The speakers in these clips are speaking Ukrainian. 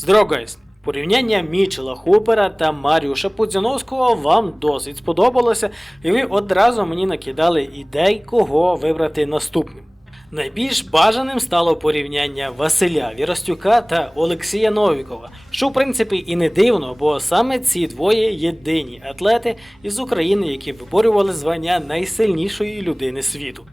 Здорово, гайс! Порівняння Мічела Хупера та Маріуша Пудзяновського вам досить сподобалося, і ви одразу мені накидали ідей, кого вибрати наступним. Найбільш бажаним стало порівняння Василя Віростюка та Олексія Новікова, що в принципі і не дивно, бо саме ці двоє єдині атлети із України, які виборювали звання найсильнішої людини світу.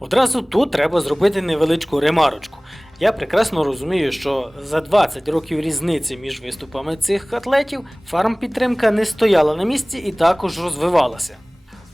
Одразу тут треба зробити невеличку ремарочку. Я прекрасно розумію, що за 20 років різниці між виступами цих атлетів фармпідтримка не стояла на місці і також розвивалася.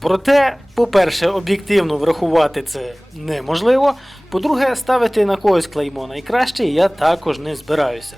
Проте, по-перше, об'єктивно врахувати це неможливо. По-друге, ставити на когось клеймо найкраще я також не збираюся.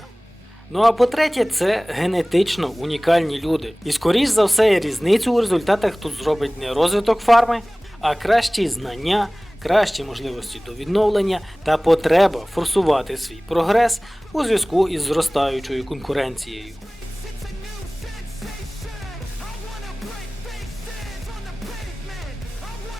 Ну а по-третє, це генетично унікальні люди. І скоріш за все різницю у результатах тут зробить не розвиток фарми, а кращі знання, кращі можливості до відновлення та потреба форсувати свій прогрес у зв'язку із зростаючою конкуренцією.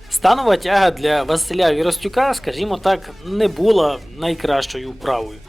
Станова тяга для Василя Віростюка, скажімо так, не була найкращою вправою.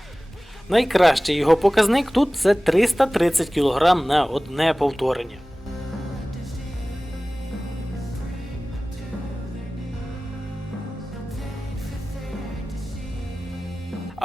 Найкращий його показник тут це 330 кг на одне повторення.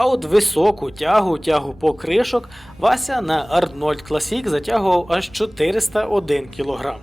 А от високу тягу, тягу покришок, Вася на Arnold Classic затягував аж 401 кг.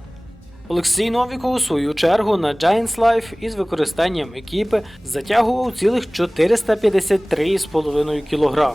Олексій Новіков у свою чергу на Giants Life із використанням екіпи затягував цілих 453,5 кг.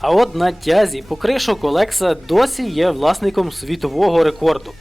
А от на тязі покришок Олекса досі є власником світового рекорду.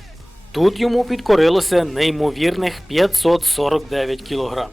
Тут йому підкорилося неймовірних 549 кг.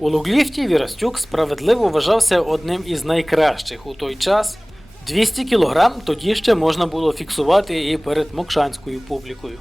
У лугліфті Вірастюк справедливо вважався одним із найкращих у той час. 200 кг тоді ще можна було фіксувати і перед мокшанською публікою.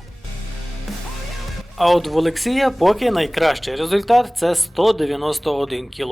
А от в Олексія поки найкращий результат це 191 кг.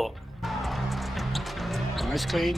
Nice clean.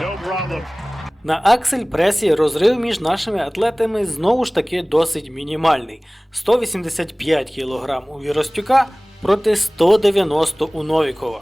No problem. На аксель пресі розрив між нашими атлетами знову ж таки досить мінімальний 185 кг у Віростюка проти 190 у Новікова.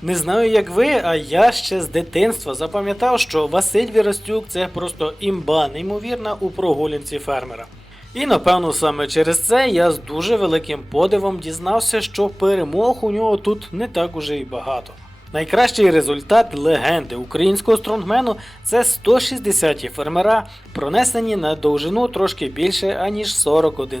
Не знаю, як ви, а я ще з дитинства запам'ятав, що Василь Віростюк це просто імба неймовірна у прогулянці фермера. І напевно саме через це я з дуже великим подивом дізнався, що перемог у нього тут не так уже й багато. Найкращий результат легенди українського стронгмену це 160 фермера, пронесені на довжину трошки більше аніж 41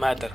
метр.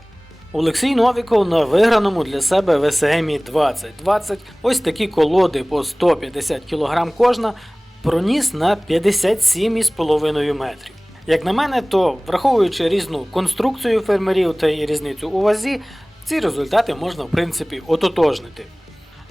Олексій Новіков на виграному для себе ВСМі 2020 ось такі колоди по 150 кг кожна проніс на 57,5 метрів. Як на мене, то враховуючи різну конструкцію фермерів та її різницю у вазі, ці результати можна в принципі ототожнити.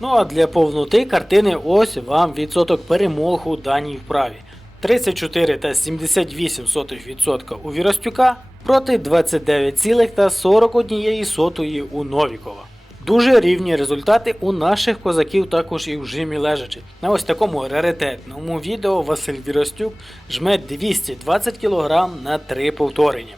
Ну а для повноти картини ось вам відсоток перемог у даній вправі. 34 та 78% у Віростюка проти 29,41 у Новікова. Дуже рівні результати у наших козаків також і в жимі лежачи. На ось такому раритетному відео Василь Віростюк жме 220 кг на 3 повторення.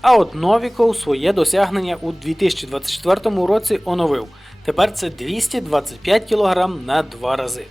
А от Новіков своє досягнення у 2024 році оновив. Тепер це 225 кг на 2 рази.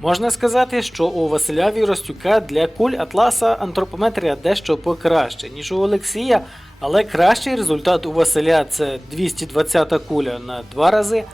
Можна сказати, що у Василя Віростюка для куль Атласа антропометрія дещо покраще, ніж у Олексія, але кращий результат у Василя це 220 куля на 2 рази.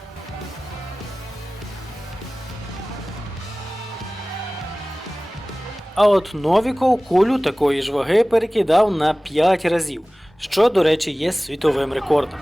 А от Новіков кулю такої ж ваги перекидав на 5 разів, що, до речі, є світовим рекордом.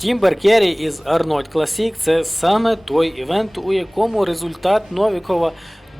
Тімбер Керрі із Arnold Classic це саме той івент, у якому результат Новікова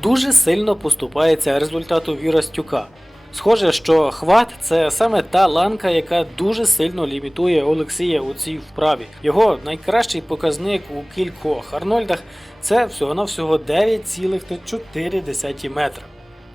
дуже сильно поступається результату Вірастюка. Схоже, що хват це саме та ланка, яка дуже сильно лімітує Олексія у цій вправі. Його найкращий показник у кількох Арнольдах це всього-навсього 9,4 метра.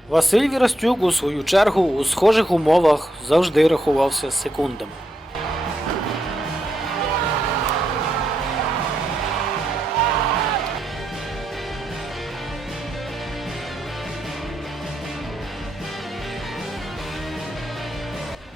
Василь Вірастюк у свою чергу у схожих умовах завжди рахувався секундами.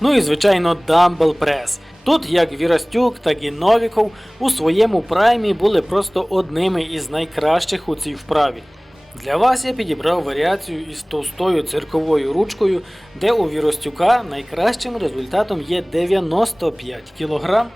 Ну і звичайно дамбл прес. Тут як Вірастюк, так і Новіков у своєму праймі були просто одними із найкращих у цій вправі. Для вас я підібрав варіацію із товстою цирковою ручкою, де у Віростюка найкращим результатом є 95 кг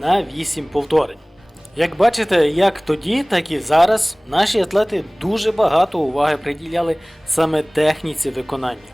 на 8 повторень. Як бачите, як тоді, так і зараз наші атлети дуже багато уваги приділяли саме техніці виконання.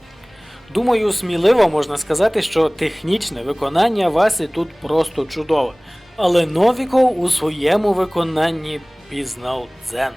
Думаю, сміливо можна сказати, що технічне виконання Васі тут просто чудове. Але Новіков у своєму виконанні пізнав дзен.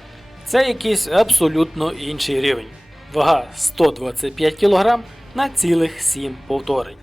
Це якийсь абсолютно інший рівень. Вага 125 кг на цілих 7 повторень.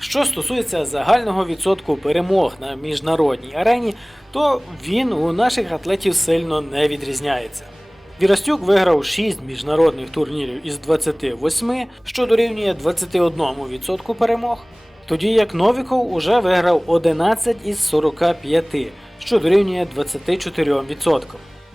Що стосується загального відсотку перемог на міжнародній арені, то він у наших атлетів сильно не відрізняється. Вірастюк виграв 6 міжнародних турнірів із 28, що дорівнює 21% перемог, тоді як Новіков уже виграв 11 із 45, що дорівнює 24%.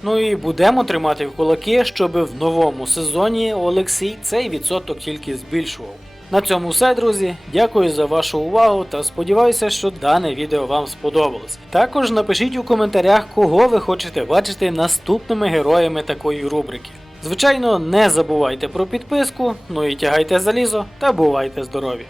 Ну і будемо тримати в кулаки, щоб в новому сезоні Олексій цей відсоток тільки збільшував. На цьому все, друзі. Дякую за вашу увагу та сподіваюся, що дане відео вам сподобалось. Також напишіть у коментарях, кого ви хочете бачити наступними героями такої рубрики. Звичайно, не забувайте про підписку, ну і тягайте залізо та бувайте здорові!